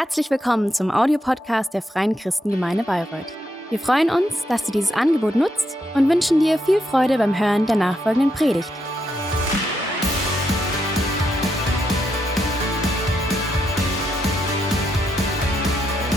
Herzlich willkommen zum Audiopodcast der Freien Christengemeinde Bayreuth. Wir freuen uns, dass du dieses Angebot nutzt und wünschen dir viel Freude beim Hören der nachfolgenden Predigt.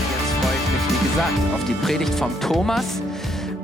Jetzt freue ich mich, wie gesagt, auf die Predigt vom Thomas,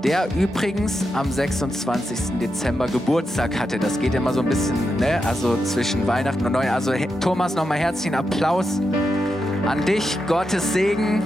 der übrigens am 26. Dezember Geburtstag hatte. Das geht immer so ein bisschen, ne? also zwischen Weihnachten und Neujahr. Also Thomas, nochmal herzlichen Applaus an dich, Gottes Segen.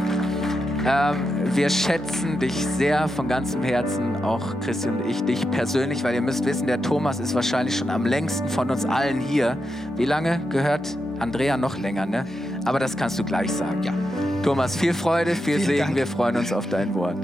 Ähm, wir schätzen dich sehr von ganzem Herzen, auch Christian und ich, dich persönlich, weil ihr müsst wissen, der Thomas ist wahrscheinlich schon am längsten von uns allen hier. Wie lange gehört Andrea noch länger, ne? Aber das kannst du gleich sagen. Ja. Thomas, viel Freude, viel Vielen Segen. Dank. Wir freuen uns auf dein Wort.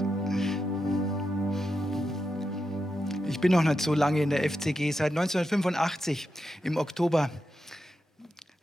Ich bin noch nicht so lange in der FCG. Seit 1985 im Oktober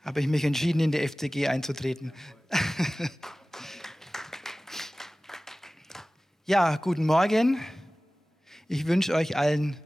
habe ich mich entschieden, in die FCG einzutreten. ja, guten Morgen. Ich wünsche euch allen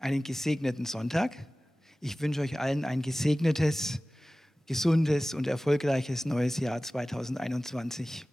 einen gesegneten Sonntag. Ich wünsche euch allen ein gesegnetes, gesundes und erfolgreiches neues Jahr 2021.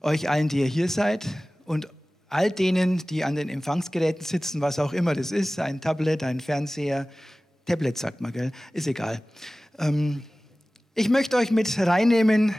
Euch allen, die ihr hier seid und all denen, die an den Empfangsgeräten sitzen, was auch immer das ist, ein Tablet, ein Fernseher, Tablet sagt man, gell? Ist egal. Ähm, ich möchte euch mit reinnehmen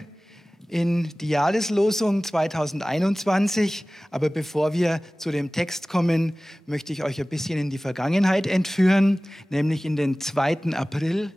in die Jahreslosung 2021. Aber bevor wir zu dem Text kommen, möchte ich euch ein bisschen in die Vergangenheit entführen, nämlich in den 2. April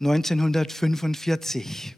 1945.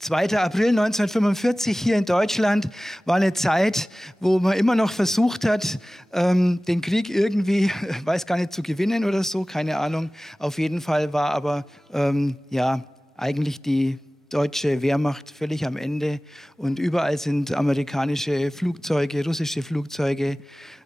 2. April 1945 hier in Deutschland war eine Zeit, wo man immer noch versucht hat, ähm, den Krieg irgendwie, weiß gar nicht, zu gewinnen oder so, keine Ahnung. Auf jeden Fall war aber ähm, ja eigentlich die deutsche Wehrmacht völlig am Ende und überall sind amerikanische Flugzeuge, russische Flugzeuge,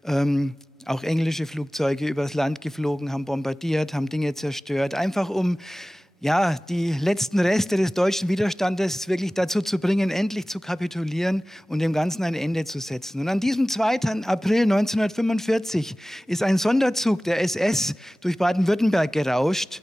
ähm, auch englische Flugzeuge übers Land geflogen, haben bombardiert, haben Dinge zerstört, einfach um ja, die letzten Reste des deutschen Widerstandes wirklich dazu zu bringen, endlich zu kapitulieren und dem Ganzen ein Ende zu setzen. Und an diesem 2. April 1945 ist ein Sonderzug der SS durch Baden-Württemberg gerauscht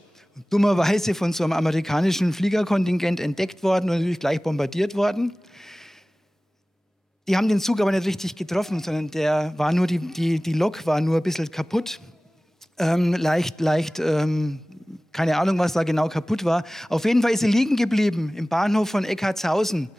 dummerweise von so einem amerikanischen Fliegerkontingent entdeckt worden und natürlich gleich bombardiert worden. Die haben den Zug aber nicht richtig getroffen, sondern der war nur die, die, die Lok war nur ein bisschen kaputt, ähm, leicht, leicht ähm, keine Ahnung, was da genau kaputt war. Auf jeden Fall ist sie liegen geblieben im Bahnhof von Eckartshausen.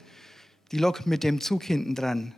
Die Lok mit dem Zug hinten dran.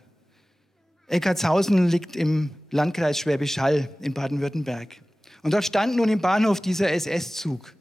Eckartshausen liegt im Landkreis Schwäbisch Hall in Baden-Württemberg. Und dort stand nun im Bahnhof dieser SS-Zug.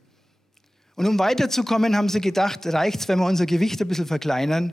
Und um weiterzukommen, haben sie gedacht, reicht's, wenn wir unser Gewicht ein bisschen verkleinern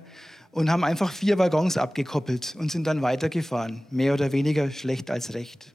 und haben einfach vier Waggons abgekoppelt und sind dann weitergefahren. Mehr oder weniger schlecht als recht.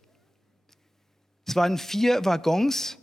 Es waren vier Waggons,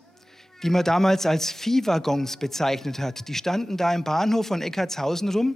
die man damals als Viehwaggons bezeichnet hat. Die standen da im Bahnhof von Eckartshausen rum.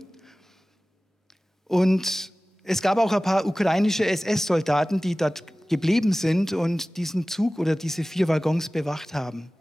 Und es gab auch ein paar ukrainische SS-Soldaten, die dort geblieben sind und diesen Zug oder diese vier Waggons bewacht haben.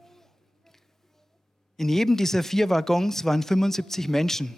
In jedem dieser vier Waggons waren 75 Menschen.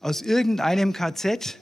Aus irgendeinem KZ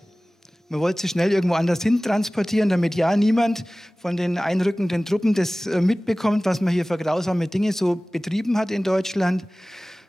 man wollte sie schnell irgendwo anders hin transportieren, damit ja niemand von den einrückenden Truppen das äh, mitbekommt, was man hier für grausame Dinge so betrieben hat in Deutschland.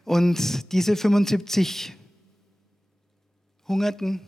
Und diese 75 hungerten,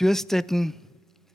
dürsteten,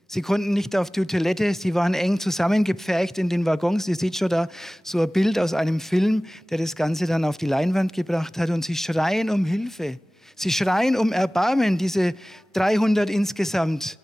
sie konnten nicht auf die Toilette, sie waren eng zusammengepfercht in den Waggons. Ihr seht schon da so ein Bild aus einem Film, der das Ganze dann auf die Leinwand gebracht hat. Und sie schreien um Hilfe. Sie schreien um Erbarmen, diese 300 insgesamt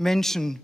Menschen.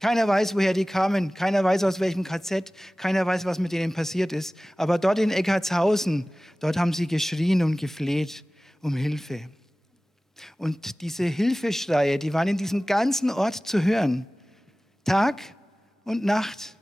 Keiner weiß, woher die kamen, keiner weiß, aus welchem KZ, keiner weiß, was mit denen passiert ist. Aber dort in Eckartshausen, dort haben sie geschrien und gefleht um Hilfe. Und diese Hilfeschreie, die waren in diesem ganzen Ort zu hören. Tag und Nacht.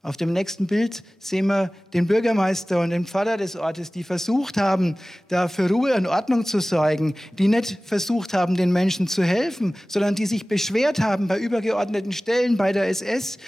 Auf dem nächsten Bild sehen wir den Bürgermeister und den Pfarrer des Ortes, die versucht haben, da für Ruhe und Ordnung zu sorgen, die nicht versucht haben, den Menschen zu helfen, sondern die sich beschwert haben bei übergeordneten Stellen, bei der SS,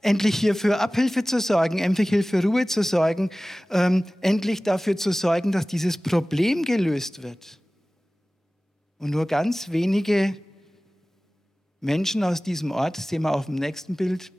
endlich hier für Abhilfe zu sorgen, endlich hier für Ruhe zu sorgen, ähm, endlich dafür zu sorgen, dass dieses Problem gelöst wird. Und nur ganz wenige Menschen aus diesem Ort, sehen wir auf dem nächsten Bild,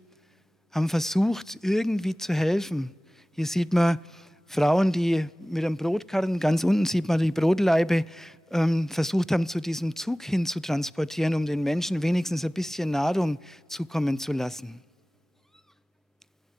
haben versucht, irgendwie zu helfen. Hier sieht man Frauen, die mit einem Brotkarren, ganz unten sieht man die Brotleibe, ähm, versucht haben, zu diesem Zug hin zu transportieren, um den Menschen wenigstens ein bisschen Nahrung zukommen zu lassen.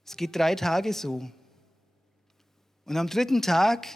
Es geht drei Tage so. Und am dritten Tag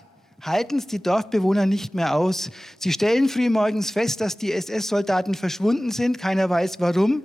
halten es die Dorfbewohner nicht mehr aus. Sie stellen frühmorgens fest, dass die SS-Soldaten verschwunden sind. Keiner weiß warum.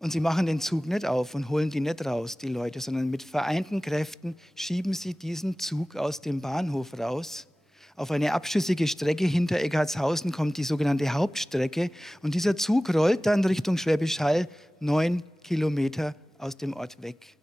Und sie machen den Zug nicht auf und holen die nicht raus, die Leute, sondern mit vereinten Kräften schieben sie diesen Zug aus dem Bahnhof raus. Auf eine abschüssige Strecke hinter Eggertshausen kommt die sogenannte Hauptstrecke und dieser Zug rollt dann Richtung Schwäbisch Hall neun Kilometer aus dem Ort weg.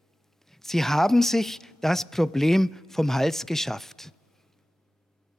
Sie haben sich das Problem vom Hals geschafft.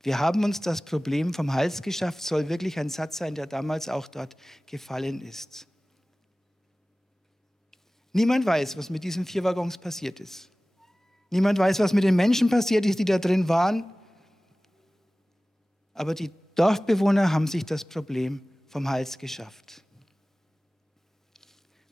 Wir haben uns das Problem vom Hals geschafft, soll wirklich ein Satz sein, der damals auch dort gefallen ist. Niemand weiß, was mit diesen vier Waggons passiert ist. Niemand weiß, was mit den Menschen passiert ist, die da drin waren. Aber die Dorfbewohner haben sich das Problem vom Hals geschafft.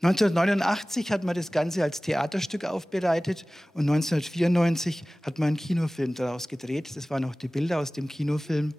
1989 hat man das Ganze als Theaterstück aufbereitet und 1994 hat man einen Kinofilm daraus gedreht. Das waren auch die Bilder aus dem Kinofilm.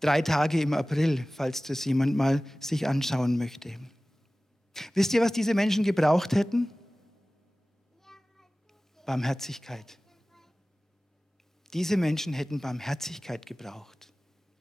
Drei Tage im April, falls das jemand mal sich anschauen möchte. Wisst ihr, was diese Menschen gebraucht hätten? Barmherzigkeit. Diese Menschen hätten Barmherzigkeit gebraucht.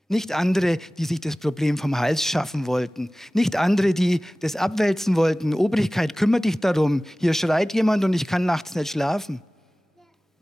Nicht andere, die sich das Problem vom Hals schaffen wollten. Nicht andere, die das abwälzen wollten. Obrigkeit, kümmere dich darum. Hier schreit jemand und ich kann nachts nicht schlafen.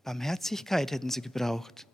Barmherzigkeit hätten sie gebraucht.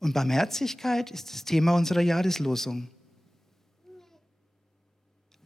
Und Barmherzigkeit ist das Thema unserer Jahreslosung.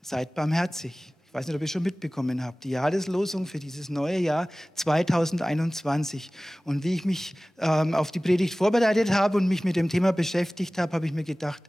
Seid barmherzig. Ich weiß nicht, ob ihr schon mitbekommen habt, die Jahreslosung für dieses neue Jahr 2021. Und wie ich mich ähm, auf die Predigt vorbereitet habe und mich mit dem Thema beschäftigt habe, habe ich mir gedacht,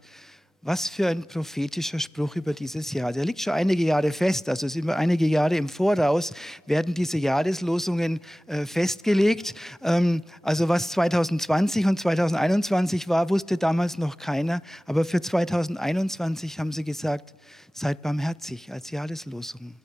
was für ein prophetischer Spruch über dieses Jahr. Der liegt schon einige Jahre fest, also sind wir einige Jahre im Voraus, werden diese Jahreslosungen äh, festgelegt. Ähm, also was 2020 und 2021 war, wusste damals noch keiner. Aber für 2021 haben sie gesagt, seid barmherzig als Jahreslosung.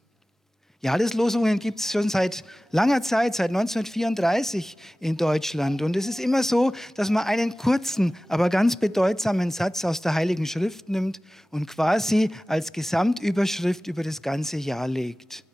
Jahreslosungen gibt es schon seit langer Zeit, seit 1934 in Deutschland. Und es ist immer so, dass man einen kurzen, aber ganz bedeutsamen Satz aus der Heiligen Schrift nimmt und quasi als Gesamtüberschrift über das ganze Jahr legt.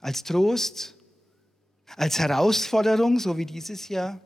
Als Trost, als Herausforderung, so wie dieses Jahr,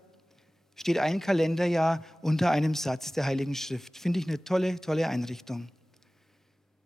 steht ein Kalenderjahr unter einem Satz der Heiligen Schrift. Finde ich eine tolle, tolle Einrichtung.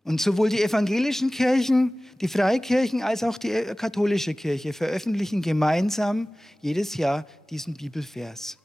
Und sowohl die evangelischen Kirchen, die Freikirchen als auch die katholische Kirche veröffentlichen gemeinsam jedes Jahr diesen Bibelvers.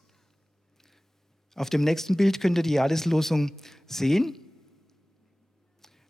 Auf dem nächsten Bild könnt ihr die Jahreslosung sehen.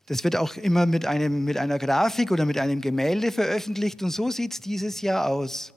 Das wird auch immer mit, einem, mit einer Grafik oder mit einem Gemälde veröffentlicht und so sieht es dieses Jahr aus.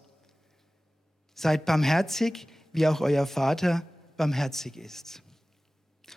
Seid barmherzig, wie auch euer Vater barmherzig ist.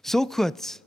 So kurz,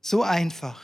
so einfach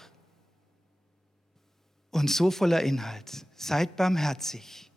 und so voller Inhalt. Seid barmherzig,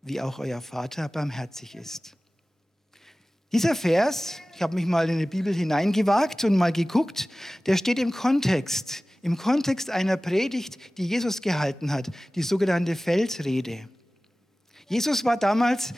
wie auch euer Vater barmherzig ist. Dieser Vers, ich habe mich mal in die Bibel hineingewagt und mal geguckt, der steht im Kontext, im Kontext einer Predigt, die Jesus gehalten hat, die sogenannte Feldrede. Jesus war damals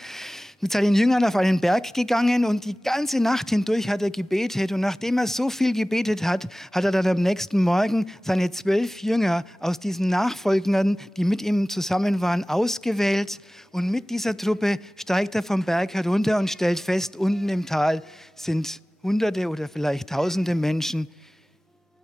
mit seinen Jüngern auf einen Berg gegangen und die ganze Nacht hindurch hat er gebetet. Und nachdem er so viel gebetet hat, hat er dann am nächsten Morgen seine zwölf Jünger aus diesen Nachfolgern, die mit ihm zusammen waren, ausgewählt. Und mit dieser Truppe steigt er vom Berg herunter und stellt fest, unten im Tal sind Hunderte oder vielleicht Tausende Menschen,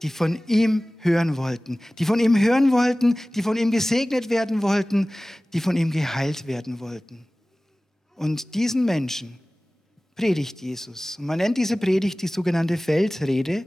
die von ihm hören wollten, die von ihm hören wollten, die von ihm gesegnet werden wollten, die von ihm geheilt werden wollten. Und diesen Menschen predigt Jesus. Und man nennt diese Predigt die sogenannte Feldrede.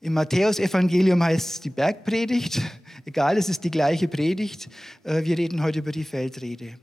Im Matthäusevangelium heißt es die Bergpredigt. Egal, es ist die gleiche Predigt. Äh, wir reden heute über die Feldrede.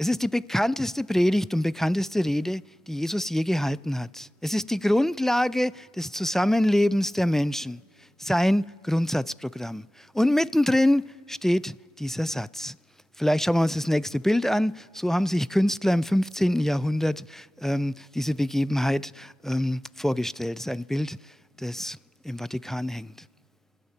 Es ist die bekannteste Predigt und bekannteste Rede, die Jesus je gehalten hat. Es ist die Grundlage des Zusammenlebens der Menschen, sein Grundsatzprogramm. Und mittendrin steht dieser Satz. Vielleicht schauen wir uns das nächste Bild an. So haben sich Künstler im 15. Jahrhundert ähm, diese Begebenheit ähm, vorgestellt. Das ist ein Bild, das im Vatikan hängt.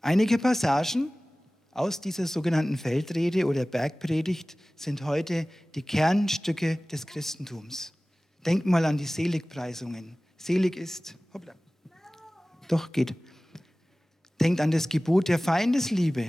Einige Passagen aus dieser sogenannten Feldrede oder Bergpredigt sind heute die Kernstücke des Christentums. Denkt mal an die Seligpreisungen. Selig ist, hoppla, doch geht. Denkt an das Gebot der Feindesliebe,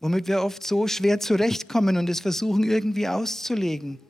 womit wir oft so schwer zurechtkommen und es versuchen irgendwie auszulegen.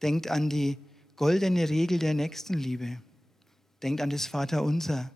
Denkt an die goldene Regel der Nächstenliebe. Denkt an das Vaterunser.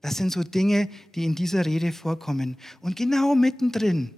Das sind so Dinge, die in dieser Rede vorkommen. Und genau mittendrin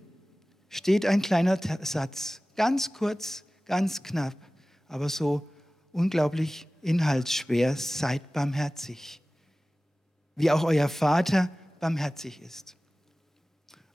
steht ein kleiner Satz, ganz kurz, ganz knapp, aber so unglaublich inhaltsschwer. Seid barmherzig, wie auch euer Vater barmherzig ist.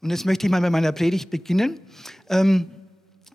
Und jetzt möchte ich mal bei meiner Predigt beginnen. Ähm,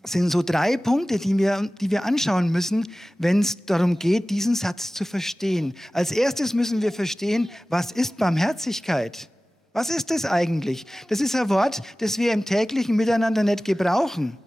sind so drei Punkte, die wir, die wir anschauen müssen, wenn es darum geht, diesen Satz zu verstehen. Als erstes müssen wir verstehen, was ist Barmherzigkeit? Was ist das eigentlich? Das ist ein Wort, das wir im täglichen Miteinander nicht gebrauchen.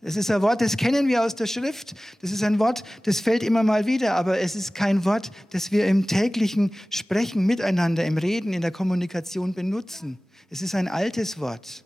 Das ist ein Wort, das kennen wir aus der Schrift. Das ist ein Wort, das fällt immer mal wieder, aber es ist kein Wort, das wir im täglichen Sprechen miteinander, im Reden, in der Kommunikation benutzen. Es ist ein altes Wort.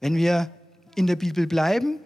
Wenn wir in der Bibel bleiben,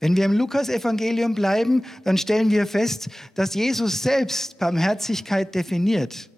wenn wir im Lukas-Evangelium bleiben, dann stellen wir fest, dass Jesus selbst Barmherzigkeit definiert.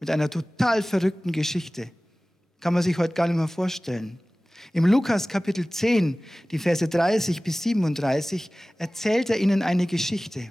Mit einer total verrückten Geschichte. Kann man sich heute gar nicht mehr vorstellen. Im Lukas Kapitel 10, die Verse 30 bis 37, erzählt er ihnen eine Geschichte.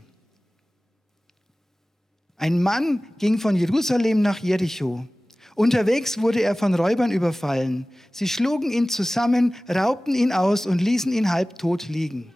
Ein Mann ging von Jerusalem nach Jericho. Unterwegs wurde er von Räubern überfallen. Sie schlugen ihn zusammen, raubten ihn aus und ließen ihn halbtot liegen.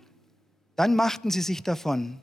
Dann machten sie sich davon.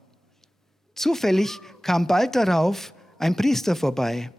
Zufällig kam bald darauf ein Priester vorbei.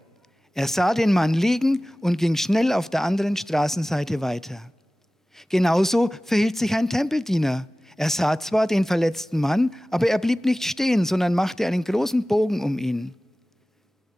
Er sah den Mann liegen und ging schnell auf der anderen Straßenseite weiter. Genauso verhielt sich ein Tempeldiener. Er sah zwar den verletzten Mann, aber er blieb nicht stehen, sondern machte einen großen Bogen um ihn.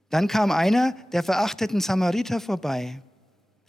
Dann kam einer der verachteten Samariter vorbei.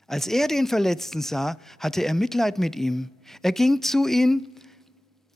Als er den Verletzten sah, hatte er Mitleid mit ihm. Er ging zu ihm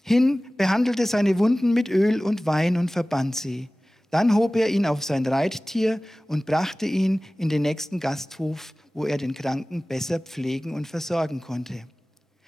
hin, behandelte seine Wunden mit Öl und Wein und verband sie. Dann hob er ihn auf sein Reittier und brachte ihn in den nächsten Gasthof, wo er den Kranken besser pflegen und versorgen konnte.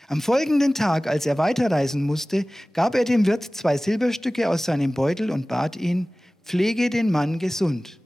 Am folgenden Tag, als er weiterreisen musste, gab er dem Wirt zwei Silberstücke aus seinem Beutel und bat ihn, pflege den Mann gesund.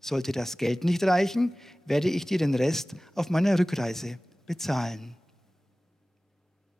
Sollte das Geld nicht reichen, werde ich dir den Rest auf meiner Rückreise bezahlen.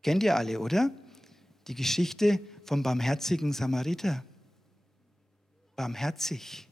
Kennt ihr alle, oder? Die Geschichte vom barmherzigen Samariter. Barmherzig.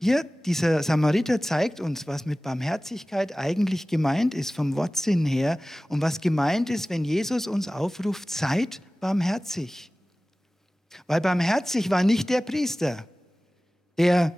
Hier, dieser Samariter zeigt uns, was mit Barmherzigkeit eigentlich gemeint ist, vom Wortsinn her, und was gemeint ist, wenn Jesus uns aufruft, seid barmherzig. Weil barmherzig war nicht der Priester, der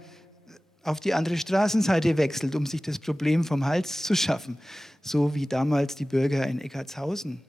auf die andere Straßenseite wechselt, um sich das Problem vom Hals zu schaffen, so wie damals die Bürger in Eckartshausen.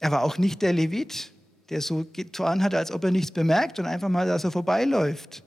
Er war auch nicht der Levit, der so getan hat, als ob er nichts bemerkt und einfach mal da so vorbeiläuft.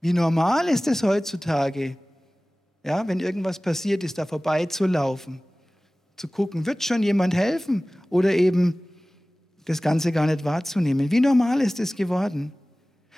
Wie normal ist es heutzutage, ja, wenn irgendwas passiert ist, da vorbeizulaufen, zu gucken, wird schon jemand helfen oder eben das Ganze gar nicht wahrzunehmen. Wie normal ist es geworden?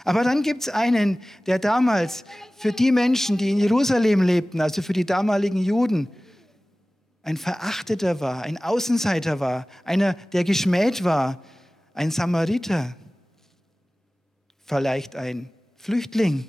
Aber dann gibt es einen, der damals für die Menschen, die in Jerusalem lebten, also für die damaligen Juden, ein Verachteter war, ein Außenseiter war, einer, der geschmäht war, ein Samariter, vielleicht ein Flüchtling,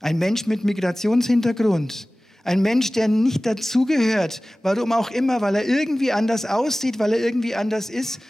ein Mensch mit Migrationshintergrund, ein Mensch, der nicht dazugehört, warum auch immer, weil er irgendwie anders aussieht, weil er irgendwie anders ist.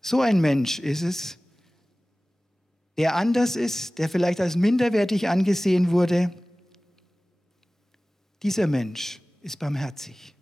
So ein Mensch ist es, der anders ist, der vielleicht als minderwertig angesehen wurde, dieser Mensch ist barmherzig.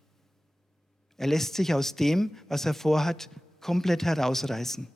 Er lässt sich aus dem, was er vorhat, komplett herausreißen.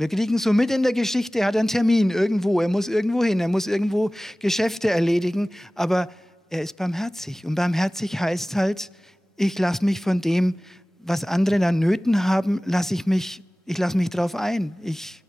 Wir kriegen so mit in der Geschichte, er hat einen Termin irgendwo, er muss irgendwo hin, er muss irgendwo Geschäfte erledigen, aber er ist barmherzig. Und barmherzig heißt halt, ich lasse mich von dem, was andere an Nöten haben, lasse ich mich, ich lasse mich drauf ein. Ich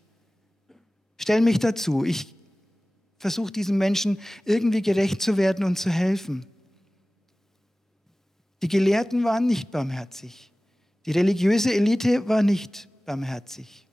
stelle mich dazu. Ich versuche diesen Menschen irgendwie gerecht zu werden und zu helfen. Die Gelehrten waren nicht barmherzig. Die religiöse Elite war nicht barmherzig.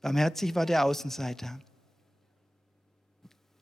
Barmherzig war der Außenseiter.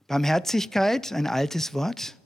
Barmherzigkeit, ein altes Wort,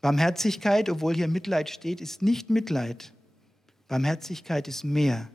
Barmherzigkeit, obwohl hier Mitleid steht, ist nicht Mitleid. Barmherzigkeit ist mehr.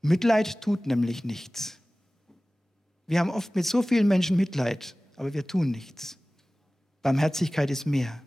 Mitleid tut nämlich nichts. Wir haben oft mit so vielen Menschen Mitleid, aber wir tun nichts. Barmherzigkeit ist mehr.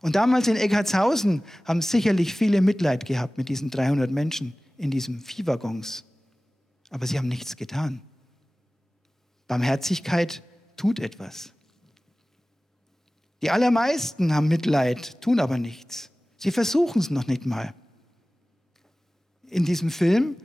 Und damals in Eckartshausen haben sicherlich viele Mitleid gehabt mit diesen 300 Menschen in diesen Viehwaggons. Aber sie haben nichts getan. Barmherzigkeit tut etwas. Die allermeisten haben Mitleid, tun aber nichts. Sie versuchen es noch nicht mal. In diesem Film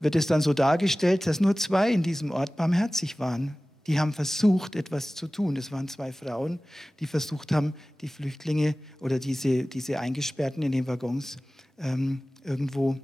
wird es dann so dargestellt, dass nur zwei in diesem Ort barmherzig waren. Die haben versucht, etwas zu tun. Das waren zwei Frauen, die versucht haben, die Flüchtlinge oder diese, diese Eingesperrten in den Waggons ähm, irgendwo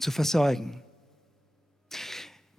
zu versorgen.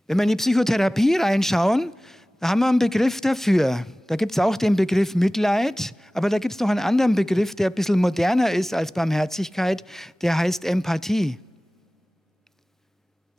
Wenn wir in die Psychotherapie reinschauen, da haben wir einen Begriff dafür. Da gibt es auch den Begriff Mitleid, aber da gibt es noch einen anderen Begriff, der ein bisschen moderner ist als Barmherzigkeit, der heißt Empathie.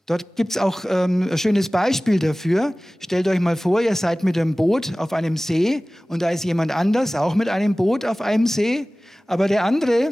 Dort gibt es auch ähm, ein schönes Beispiel dafür. Stellt euch mal vor, ihr seid mit einem Boot auf einem See und da ist jemand anders, auch mit einem Boot auf einem See, aber der andere,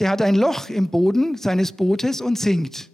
der hat ein Loch im Boden seines Bootes und sinkt.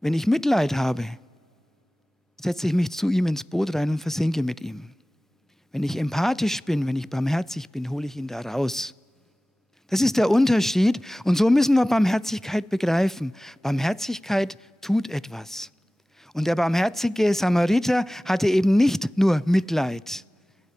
Wenn ich Mitleid habe, setze ich mich zu ihm ins Boot rein und versinke mit ihm. Wenn ich empathisch bin, wenn ich barmherzig bin, hole ich ihn da raus. Das ist der Unterschied. Und so müssen wir Barmherzigkeit begreifen. Barmherzigkeit tut etwas. Und der barmherzige Samariter hatte eben nicht nur Mitleid.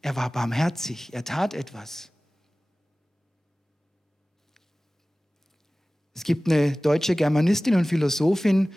Er war barmherzig. Er tat etwas. Es gibt eine deutsche Germanistin und Philosophin,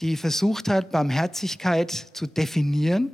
die versucht hat, Barmherzigkeit zu definieren.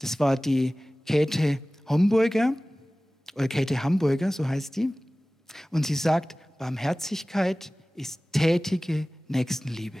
Das war die Käthe Homburger, oder Käthe Hamburger, so heißt die. Und sie sagt, Barmherzigkeit ist tätige Nächstenliebe.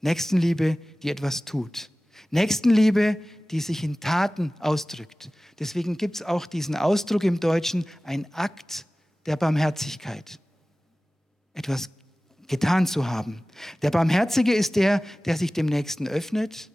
Nächstenliebe, die etwas tut. Nächstenliebe, die sich in Taten ausdrückt. Deswegen gibt es auch diesen Ausdruck im Deutschen, ein Akt der Barmherzigkeit. Etwas getan zu haben. Der Barmherzige ist der, der sich dem Nächsten öffnet,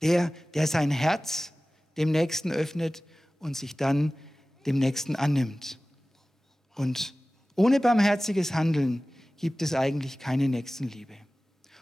der, der sein Herz dem Nächsten öffnet und sich dann dem Nächsten annimmt. Und ohne barmherziges Handeln gibt es eigentlich keine Nächstenliebe.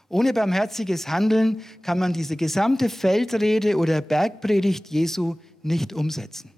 Ohne barmherziges Handeln kann man diese gesamte Feldrede oder Bergpredigt Jesu nicht umsetzen.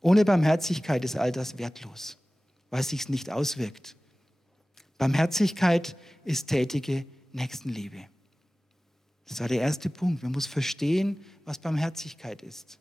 Ohne Barmherzigkeit ist all das wertlos, weil sich nicht auswirkt. Barmherzigkeit ist tätige Nächstenliebe. Das war der erste Punkt. Man muss verstehen, was Barmherzigkeit ist.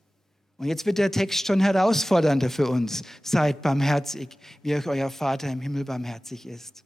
Und jetzt wird der Text schon herausfordernder für uns. Seid barmherzig, wie euch euer Vater im Himmel barmherzig ist.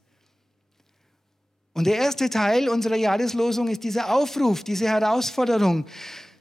Und der erste Teil unserer Jahreslosung ist dieser Aufruf, diese Herausforderung.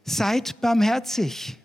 Seid barmherzig.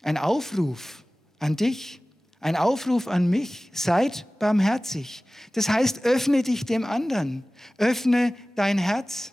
Ein Aufruf an dich, ein Aufruf an mich. Seid barmherzig. Das heißt, öffne dich dem anderen. Öffne dein Herz.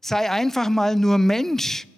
Sei einfach mal nur Mensch.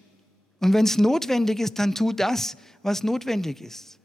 Und wenn es notwendig ist, dann tu das, was notwendig ist.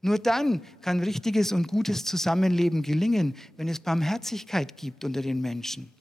Nur dann kann richtiges und gutes Zusammenleben gelingen, wenn es Barmherzigkeit gibt unter den Menschen.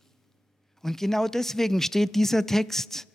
Und genau deswegen steht dieser Text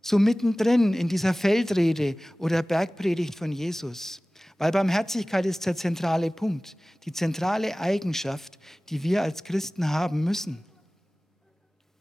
so mittendrin in dieser Feldrede oder Bergpredigt von Jesus. Weil Barmherzigkeit ist der zentrale Punkt, die zentrale Eigenschaft, die wir als Christen haben müssen.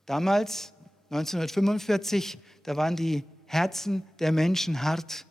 Damals 1945, da waren die Herzen der Menschen hart.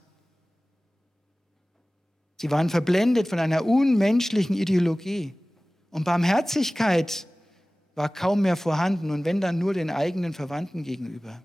Sie waren verblendet von einer unmenschlichen Ideologie. Und Barmherzigkeit war kaum mehr vorhanden und wenn dann nur den eigenen Verwandten gegenüber.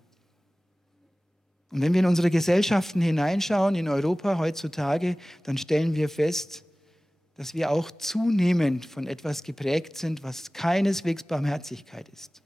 Und wenn wir in unsere Gesellschaften hineinschauen, in Europa heutzutage, dann stellen wir fest, dass wir auch zunehmend von etwas geprägt sind, was keineswegs Barmherzigkeit ist.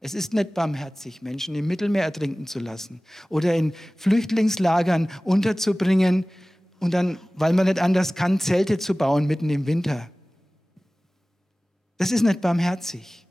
Es ist nicht barmherzig, Menschen im Mittelmeer ertrinken zu lassen oder in Flüchtlingslagern unterzubringen und dann, weil man nicht anders kann, Zelte zu bauen mitten im Winter. Das ist nicht barmherzig.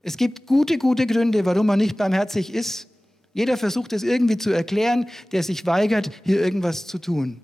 Es gibt gute, gute Gründe, warum man nicht barmherzig ist. Jeder versucht es irgendwie zu erklären, der sich weigert, hier irgendwas zu tun.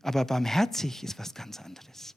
Aber barmherzig ist was ganz anderes.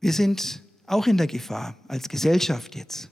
Wir sind auch in der Gefahr als Gesellschaft jetzt.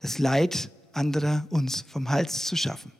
Das Leid anderer uns vom Hals zu schaffen.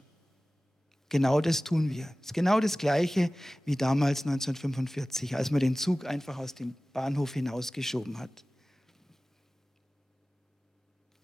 Genau das tun wir. Es ist genau das Gleiche wie damals 1945, als man den Zug einfach aus dem Bahnhof hinausgeschoben hat.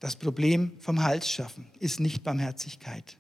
Das Problem vom Hals schaffen ist nicht Barmherzigkeit.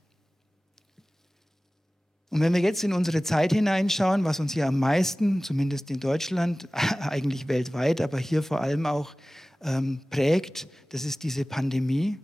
Und wenn wir jetzt in unsere Zeit hineinschauen, was uns hier am meisten, zumindest in Deutschland, eigentlich weltweit, aber hier vor allem auch ähm, prägt, das ist diese Pandemie.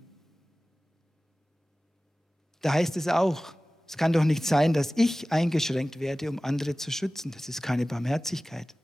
Da heißt es auch, es kann doch nicht sein, dass ich eingeschränkt werde, um andere zu schützen. Das ist keine Barmherzigkeit.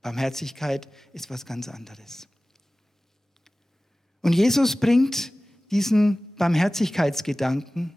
Barmherzigkeit ist was ganz anderes. Und Jesus bringt diesen Barmherzigkeitsgedanken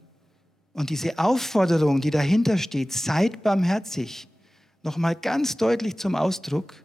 und diese Aufforderung, die dahinter steht, seid barmherzig, nochmal ganz deutlich zum Ausdruck.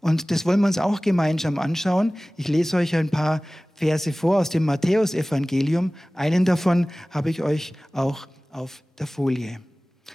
Und das wollen wir uns auch gemeinsam anschauen. Ich lese euch ein paar Verse vor aus dem Matthäusevangelium. Einen davon habe ich euch auch auf der Folie.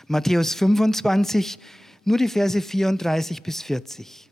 Matthäus 25, nur die Verse 34 bis 40.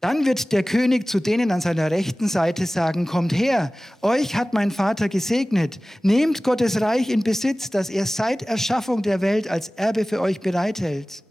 Dann wird der König zu denen an seiner rechten Seite sagen, kommt her, euch hat mein Vater gesegnet, nehmt Gottes Reich in Besitz, das er seit Erschaffung der Welt als Erbe für euch bereithält.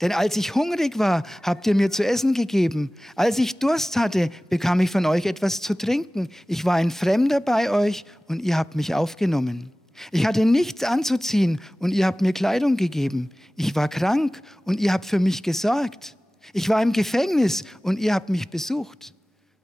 Denn als ich hungrig war, habt ihr mir zu essen gegeben. Als ich Durst hatte, bekam ich von euch etwas zu trinken. Ich war ein Fremder bei euch und ihr habt mich aufgenommen. Ich hatte nichts anzuziehen und ihr habt mir Kleidung gegeben. Ich war krank und ihr habt für mich gesorgt. Ich war im Gefängnis und ihr habt mich besucht.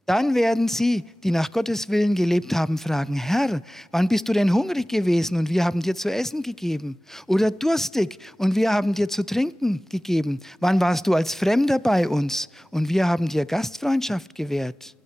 Dann werden sie, die nach Gottes Willen gelebt haben, fragen, Herr, wann bist du denn hungrig gewesen und wir haben dir zu essen gegeben? Oder durstig und wir haben dir zu trinken gegeben? Wann warst du als Fremder bei uns und wir haben dir Gastfreundschaft gewährt?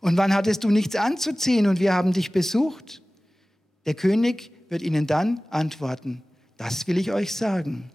Und wann hattest du nichts anzuziehen und wir haben dich besucht? Der König wird ihnen dann antworten, das will ich euch sagen,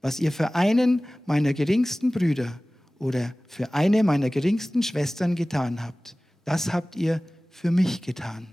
was ihr für einen meiner geringsten Brüder oder für eine meiner geringsten Schwestern getan habt, das habt ihr für mich getan.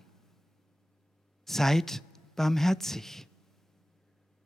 Seid barmherzig.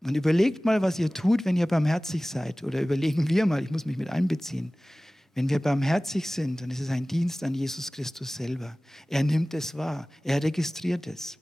Und überlegt mal, was ihr tut, wenn ihr barmherzig seid. Oder überlegen wir mal, ich muss mich mit einbeziehen. Wenn wir barmherzig sind, dann ist es ein Dienst an Jesus Christus selber. Er nimmt es wahr, er registriert es.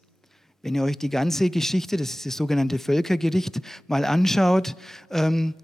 Wenn ihr euch die ganze Geschichte, das ist das sogenannte Völkergericht, mal anschaut, ähm,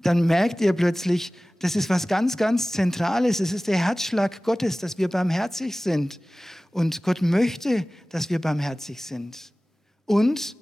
dann merkt ihr plötzlich, das ist was ganz, ganz Zentrales. Es ist der Herzschlag Gottes, dass wir barmherzig sind. Und Gott möchte, dass wir barmherzig sind. Und,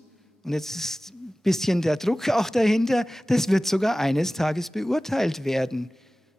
und jetzt ist ein bisschen der Druck auch dahinter, das wird sogar eines Tages beurteilt werden.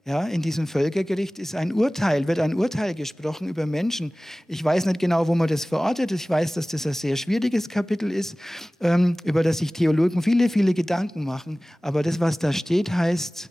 Ja, in diesem Völkergericht ist ein Urteil, wird ein Urteil gesprochen über Menschen. Ich weiß nicht genau, wo man das verortet. Ich weiß, dass das ein sehr schwieriges Kapitel ist, ähm, über das sich Theologen viele, viele Gedanken machen. Aber das, was da steht, heißt,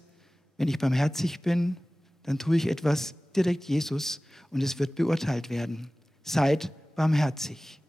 wenn ich barmherzig bin, dann tue ich etwas direkt Jesus und es wird beurteilt werden. Seid barmherzig.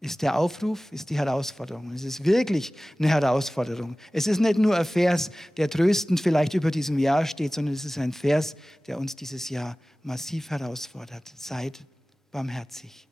Ist der Aufruf, ist die Herausforderung. Es ist wirklich eine Herausforderung. Es ist nicht nur ein Vers, der tröstend vielleicht über diesem Jahr steht, sondern es ist ein Vers, der uns dieses Jahr massiv herausfordert. Seid barmherzig.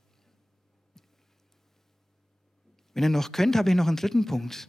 Wenn ihr noch könnt, habe ich noch einen dritten Punkt.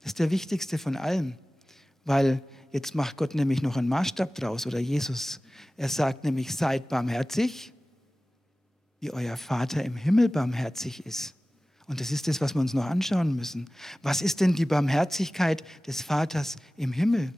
Das ist der wichtigste von allem, weil Jetzt macht Gott nämlich noch einen Maßstab draus oder Jesus. Er sagt nämlich, seid barmherzig, wie euer Vater im Himmel barmherzig ist. Und das ist das, was wir uns noch anschauen müssen. Was ist denn die Barmherzigkeit des Vaters im Himmel?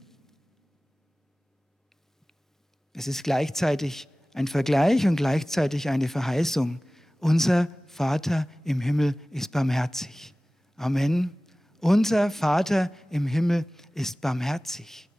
Es ist gleichzeitig ein Vergleich und gleichzeitig eine Verheißung. Unser Vater im Himmel ist barmherzig. Amen. Unser Vater im Himmel ist barmherzig.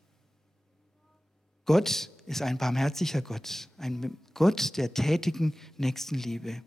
Gott ist ein barmherziger Gott, ein Gott der tätigen Nächstenliebe.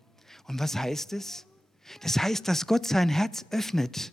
Und was heißt es? Das heißt, dass Gott sein Herz öffnet,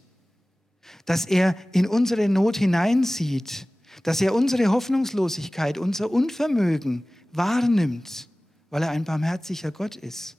dass er in unsere Not hineinsieht, dass er unsere Hoffnungslosigkeit, unser Unvermögen wahrnimmt, weil er ein barmherziger Gott ist.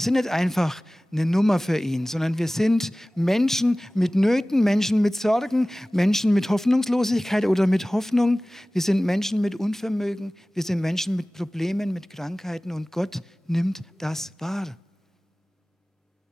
Wir sind nicht einfach eine Nummer für ihn, sondern wir sind Menschen mit Nöten, Menschen mit Sorgen, Menschen mit Hoffnungslosigkeit oder mit Hoffnung. Wir sind Menschen mit Unvermögen, wir sind Menschen mit Problemen, mit Krankheiten und Gott nimmt das wahr.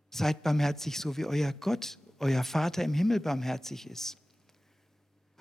Seid barmherzig, so wie euer Gott, euer Vater im Himmel barmherzig ist.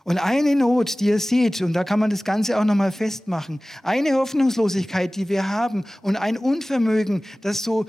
Und eine Not, die ihr seht, und da kann man das Ganze auch nochmal festmachen, eine Hoffnungslosigkeit, die wir haben und ein Unvermögen, das so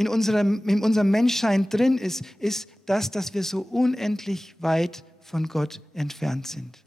in unserem, in unserem Menschsein drin ist, ist das, dass wir so unendlich weit von Gott entfernt sind.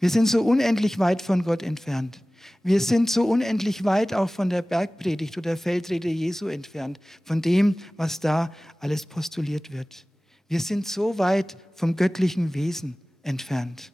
Wir sind so unendlich weit von Gott entfernt. Wir sind so unendlich weit auch von der Bergpredigt oder der Feldrede Jesu entfernt, von dem, was da alles postuliert wird. Wir sind so weit vom göttlichen Wesen entfernt.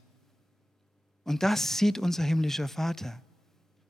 Und das sieht unser himmlischer Vater.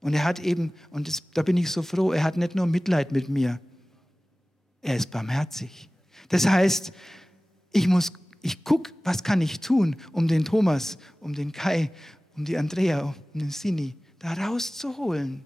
Und er hat eben, und das, da bin ich so froh, er hat nicht nur Mitleid mit mir, er ist barmherzig. Das heißt, ich muss, ich gucke, was kann ich tun, um den Thomas, um den Kai, um die Andrea, um den Sini da rauszuholen.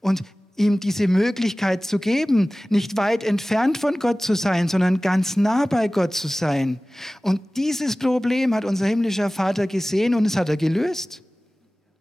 Und ihm diese Möglichkeit zu geben, nicht weit entfernt von Gott zu sein, sondern ganz nah bei Gott zu sein. Und dieses Problem hat unser himmlischer Vater gesehen und es hat er gelöst.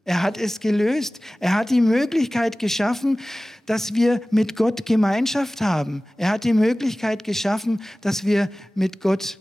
Er hat es gelöst. Er hat die Möglichkeit geschaffen, dass wir mit Gott Gemeinschaft haben. Er hat die Möglichkeit geschaffen, dass wir mit Gott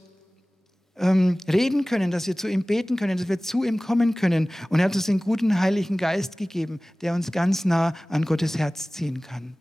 ähm, reden können, dass wir zu ihm beten können, dass wir zu ihm kommen können. Und er hat uns den guten Heiligen Geist gegeben, der uns ganz nah an Gottes Herz ziehen kann.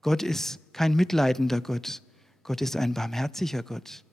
Gott ist kein mitleidender Gott. Gott ist ein barmherziger Gott.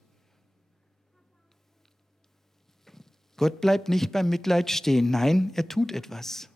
Gott bleibt nicht beim Mitleid stehen. Nein, er tut etwas.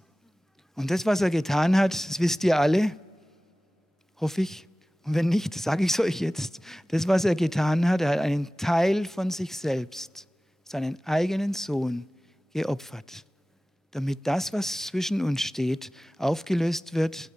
Und das, was er getan hat, das wisst ihr alle, hoffe ich, und wenn nicht, sage ich es euch jetzt. Das, was er getan hat, er hat einen Teil von sich selbst, seinen eigenen Sohn, geopfert, damit das, was zwischen uns steht, aufgelöst wird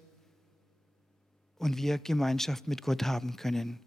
und wir Gemeinschaft mit Gott haben können.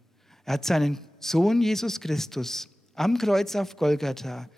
Er hat seinen Sohn Jesus Christus am Kreuz auf Golgatha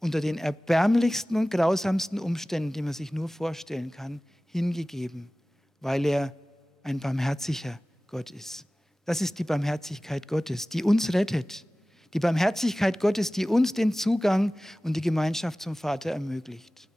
unter den erbärmlichsten und grausamsten Umständen, die man sich nur vorstellen kann, hingegeben, weil er ein barmherziger Gott ist. Das ist die Barmherzigkeit Gottes, die uns rettet. Die Barmherzigkeit Gottes, die uns den Zugang und die Gemeinschaft zum Vater ermöglicht.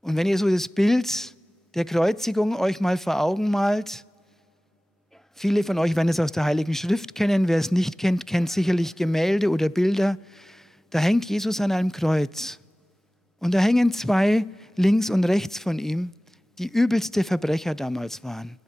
Und wenn ihr so das Bild der Kreuzigung euch mal vor Augen malt, viele von euch werden es aus der Heiligen Schrift kennen, wer es nicht kennt, kennt sicherlich Gemälde oder Bilder, da hängt Jesus an einem Kreuz. Und da hängen zwei links und rechts von ihm, die übelste Verbrecher damals waren.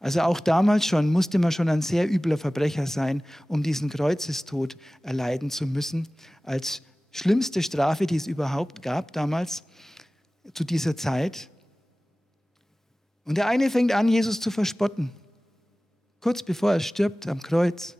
Also auch damals schon musste man schon ein sehr übler Verbrecher sein, um diesen Kreuzestod erleiden zu müssen, als schlimmste Strafe, die es überhaupt gab damals zu dieser Zeit. Und der eine fängt an, Jesus zu verspotten, kurz bevor er stirbt am Kreuz.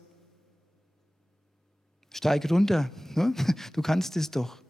Steig runter, ne? du kannst es doch.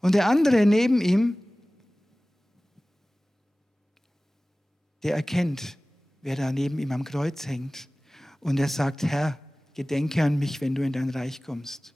Und der andere neben ihm, der erkennt, wer da neben ihm am Kreuz hängt. Und er sagt, Herr, gedenke an mich, wenn du in dein Reich kommst.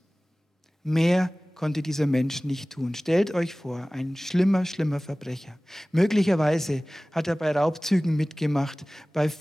Mehr konnte dieser Mensch nicht tun. Stellt euch vor, ein schlimmer, schlimmer Verbrecher. Möglicherweise hat er bei Raubzügen mitgemacht, bei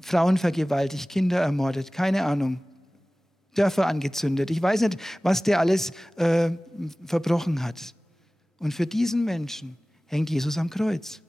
Frauen vergewaltigt, Kinder ermordet, keine Ahnung. Dörfer angezündet. Ich weiß nicht, was der alles äh, verbrochen hat. Und für diesen Menschen hängt Jesus am Kreuz.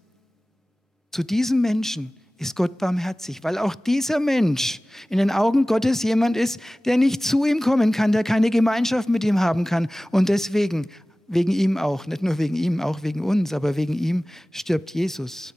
Zu diesem Menschen ist Gott barmherzig, weil auch dieser Mensch in den Augen Gottes jemand ist, der nicht zu ihm kommen kann, der keine Gemeinschaft mit ihm haben kann. Und deswegen, wegen ihm auch, nicht nur wegen ihm, auch wegen uns, aber wegen ihm stirbt Jesus.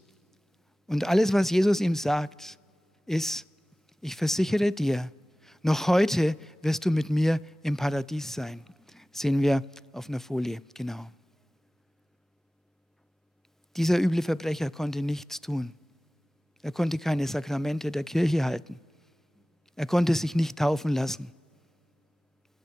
Und alles, was Jesus ihm sagt, ist, ich versichere dir, noch heute wirst du mit mir im Paradies sein. Sehen wir auf einer Folie, genau. Dieser üble Verbrecher konnte nichts tun. Er konnte keine Sakramente der Kirche halten. Er konnte sich nicht taufen lassen.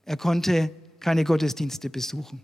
Er konnte keine Gottesdienste besuchen.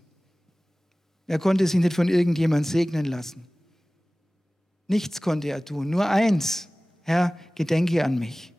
Er konnte sich nicht von irgendjemand segnen lassen. Nichts konnte er tun. Nur eins. Herr, gedenke an mich.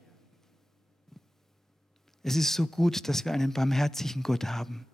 Es ist so gut, dass wir einen barmherzigen Gott haben.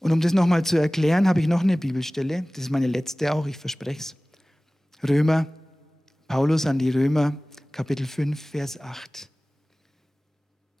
Und um das nochmal zu erklären, habe ich noch eine Bibelstelle. Das ist meine letzte auch, ich verspreche es. Römer, Paulus an die Römer, Kapitel 5, Vers 8.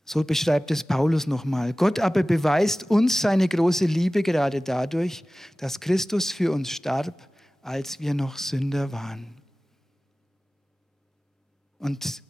So beschreibt es Paulus nochmal. Gott aber beweist uns seine große Liebe gerade dadurch, dass Christus für uns starb, als wir noch Sünder waren. Und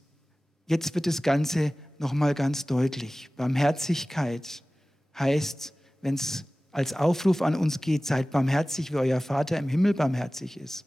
jetzt wird das Ganze nochmal ganz deutlich. Barmherzigkeit heißt, wenn es als Aufruf an uns geht, seid barmherzig, wie euer Vater im Himmel barmherzig ist.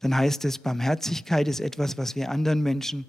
dann heißt es, Barmherzigkeit ist etwas, was wir anderen Menschen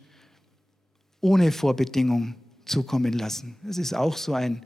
ohne Vorbedingung zukommen lassen. Das ist auch so ein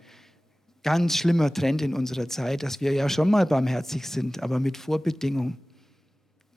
ganz schlimmer Trend in unserer Zeit, dass wir ja schon mal barmherzig sind, aber mit Vorbedingung.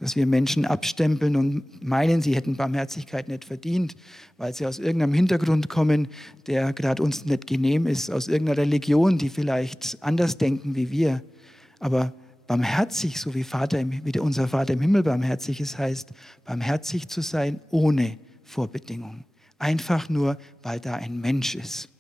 Dass wir Menschen abstempeln und meinen, sie hätten Barmherzigkeit nicht verdient, weil sie aus irgendeinem Hintergrund kommen, der gerade uns nicht genehm ist, aus irgendeiner Religion, die vielleicht anders denken wie wir. Aber barmherzig, so wie, Vater im, wie unser Vater im Himmel barmherzig ist, heißt, barmherzig zu sein ohne Vorbedingung. Einfach nur, weil da ein Mensch ist.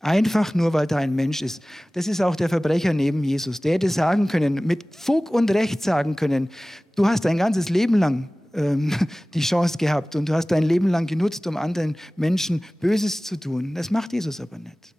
Einfach nur, weil da ein Mensch ist. Das ist auch der Verbrecher neben Jesus. Der hätte sagen können, mit Fug und Recht sagen können, du hast dein ganzes Leben lang ähm, die Chance gehabt und du hast dein Leben lang genutzt, um anderen Menschen Böses zu tun. Das macht Jesus aber nicht.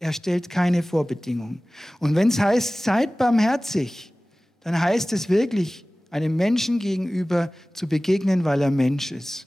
Er stellt keine Vorbedingungen. Und wenn es heißt, seid barmherzig, dann heißt es wirklich, einem Menschen gegenüber zu begegnen, weil er Mensch ist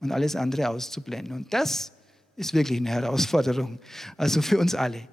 und alles andere auszublenden. Und das ist wirklich eine Herausforderung, also für uns alle.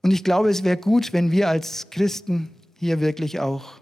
Und ich glaube, es wäre gut, wenn wir als Christen hier wirklich auch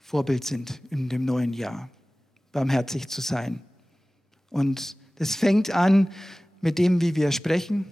Vorbild sind in dem neuen Jahr, barmherzig zu sein. Und das fängt an mit dem, wie wir sprechen,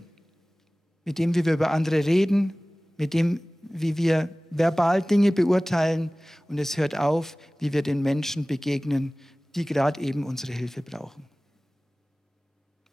mit dem, wie wir über andere reden, mit dem, wie wir verbal Dinge beurteilen. Und es hört auf, wie wir den Menschen begegnen, die gerade eben unsere Hilfe brauchen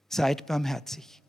seid barmherzig.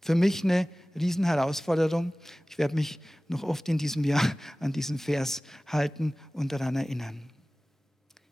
Für mich eine Riesenherausforderung. Ich werde mich noch oft in diesem Jahr an diesen Vers halten und daran erinnern.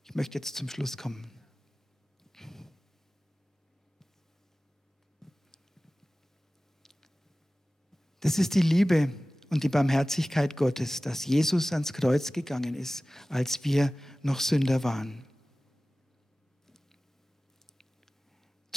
Ich möchte jetzt zum Schluss kommen. Das ist die Liebe und die Barmherzigkeit Gottes, dass Jesus ans Kreuz gegangen ist, als wir noch Sünder waren.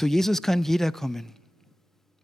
Zu Jesus kann jeder kommen,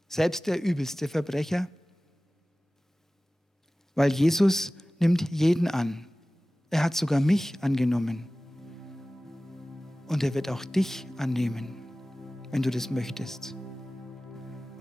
selbst der übelste Verbrecher, weil Jesus nimmt jeden an. Er hat sogar mich angenommen. Und er wird auch dich annehmen, wenn du das möchtest.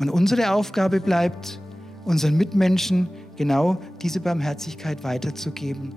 Und unsere Aufgabe bleibt, unseren Mitmenschen genau diese Barmherzigkeit weiterzugeben,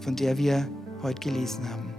von der wir heute gelesen haben.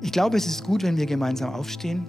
Ich glaube, es ist gut, wenn wir gemeinsam aufstehen.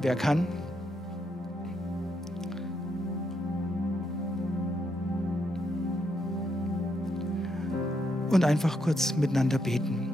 Wer kann? Und einfach kurz miteinander beten.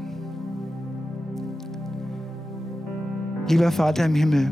Lieber Vater im Himmel,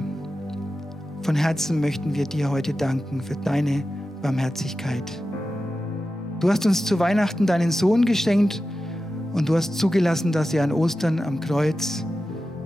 von Herzen möchten wir dir heute danken für deine Barmherzigkeit. Du hast uns zu Weihnachten deinen Sohn geschenkt und du hast zugelassen, dass er an Ostern am Kreuz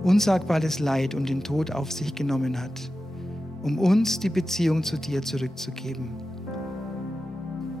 unsagbares Leid und den Tod auf sich genommen hat, um uns die Beziehung zu dir zurückzugeben.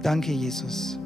Danke, Jesus.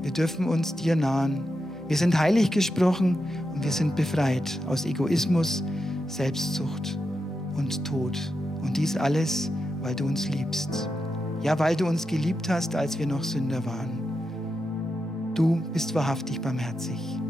Wir dürfen uns dir nahen. Wir sind heilig gesprochen und wir sind befreit aus Egoismus, Selbstsucht und Tod. Und dies alles, weil du uns liebst. Ja, weil du uns geliebt hast, als wir noch Sünder waren. Du bist wahrhaftig barmherzig.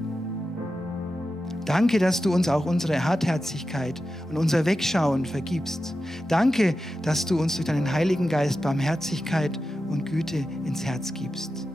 Danke, dass du uns auch unsere Hartherzigkeit und unser Wegschauen vergibst. Danke, dass du uns durch deinen Heiligen Geist Barmherzigkeit und Güte ins Herz gibst.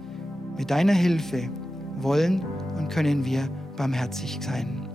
Mit deiner Hilfe wollen und können wir barmherzig sein.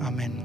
Amen.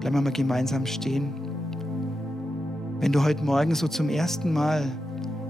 Bleiben wir mal gemeinsam stehen. Wenn du heute Morgen so zum ersten Mal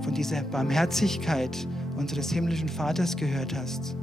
von dieser Barmherzigkeit unseres himmlischen Vaters gehört hast,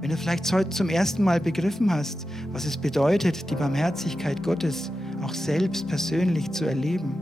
wenn du vielleicht heute zum ersten Mal begriffen hast, was es bedeutet, die Barmherzigkeit Gottes auch selbst persönlich zu erleben.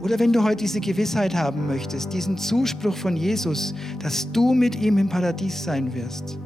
Oder wenn du heute diese Gewissheit haben möchtest, diesen Zuspruch von Jesus, dass du mit ihm im Paradies sein wirst,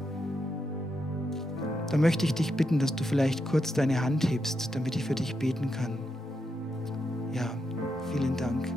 dann möchte ich dich bitten, dass du vielleicht kurz deine Hand hebst, damit ich für dich beten kann. Ja, vielen Dank.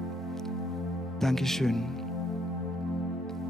Dankeschön.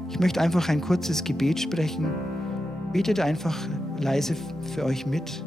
Ich möchte einfach ein kurzes Gebet sprechen. Betet einfach leise für euch mit.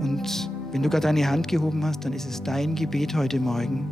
Und wenn du gerade deine Hand gehoben hast, dann ist es dein Gebet heute Morgen.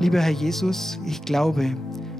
Lieber Herr Jesus, ich glaube,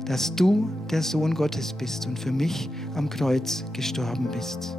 dass du der Sohn Gottes bist und für mich am Kreuz gestorben bist.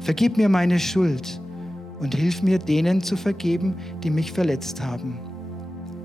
Vergib mir meine Schuld und hilf mir, denen zu vergeben, die mich verletzt haben.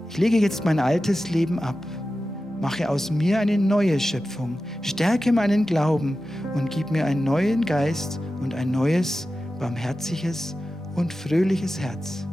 Ich lege jetzt mein altes Leben ab Mache aus mir eine neue Schöpfung, stärke meinen Glauben und gib mir einen neuen Geist und ein neues, barmherziges und fröhliches Herz.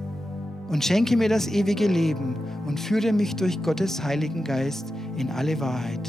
Und schenke mir das ewige Leben und führe mich durch Gottes Heiligen Geist in alle Wahrheit.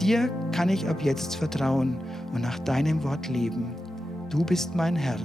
Dir kann ich ab jetzt vertrauen und nach deinem Wort leben. Du bist mein Herr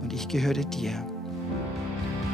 und ich gehöre dir.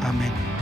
Amen.